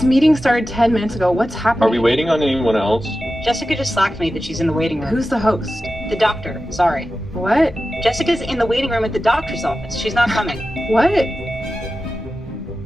This meeting started 10 minutes ago. What's happening? Are we waiting on anyone else? Jessica just slacked me that she's in the waiting room. Who's the host? The doctor. Sorry. What? Jessica's in the waiting room at the doctor's office. She's not coming. What?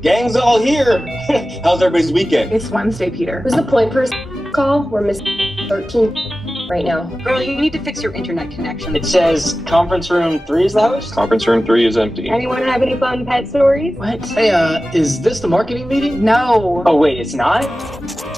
Gang's all here. How's everybody's weekend? It's Wednesday, Peter. Who's the point person call? We're missing 13 right now. Girl, you need to fix your internet connection. It says conference room three is the host. Conference room three is empty. Anyone have any fun pet stories? What? Hey, uh, is this the marketing meeting? No. Oh wait, it's not.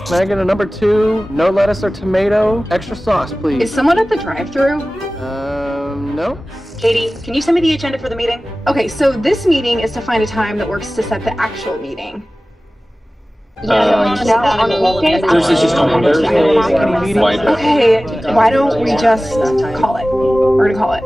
Can I get a number two? No lettuce or tomato. Extra sauce, please. Is someone at the drive-through? Um, no. Katie, can you send me the agenda for the meeting? Okay, so this meeting is to find a time that works to set the actual meeting. Um, Now, on the weekdays, Thursday's just on Thursday. Why- Okay, why don't we just call it? We're gonna call it.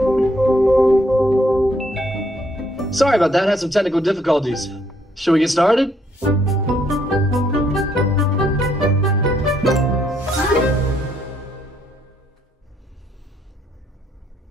Sorry about that. I Had some technical difficulties. Should we get started?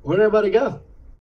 Where'd everybody go?